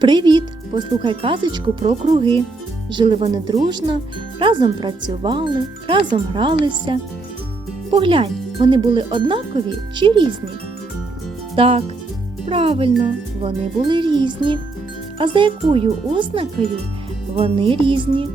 Привіт! Послухай казочку про круги. Жили вони дружно, разом працювали, разом гралися. Поглянь, вони були однакові чи різні? Так, правильно, вони були різні. А за якою ознакою вони різні?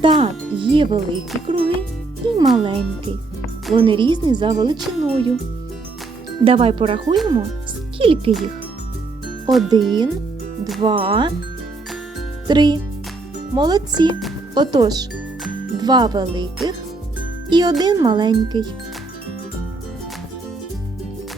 Так, є великі круги і маленькі. Вони різні за величиною. Давай порахуємо, скільки їх. Один, два, три. Молодці. Отож, два великих і один маленький.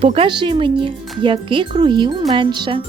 Покажи мені, яких кругів менше.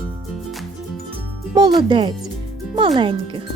Молодець, маленьких.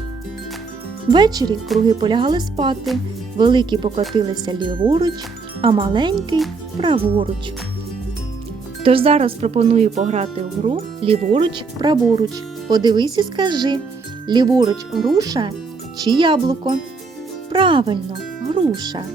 Ввечері круги полягали спати, великі покотилися ліворуч, а маленький праворуч. Тож зараз пропоную пограти в гру ліворуч, праворуч. Подивись і скажи, ліворуч груша чи яблуко? Правильно, груша.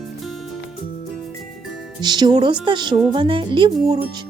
Що розташоване ліворуч?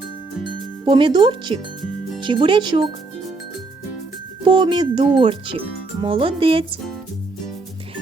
Помідорчик чи бурячок? Помідорчик. Молодець.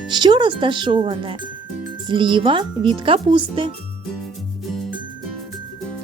Що розташоване зліва від капусти?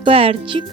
Перчик.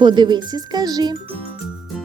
Подивись і скажи.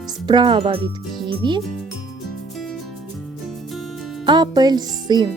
Справа від ківі. Апельсин.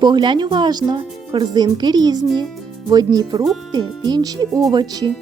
Поглянь уважно, корзинки різні. В одній фрукти, в іншій овочі.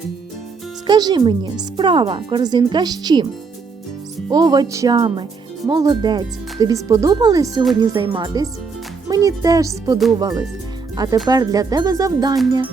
Скажи мені, справа корзинка з чим? З овочами. Молодець. Тобі сподобалось сьогодні займатись? Мені теж сподобалось. А тепер для тебе завдання.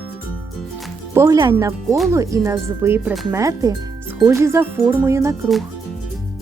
Поглянь навколо і назви предмети, схожі за формою на круг.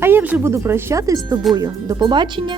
А я вже буду прощатись з тобою. До побачення!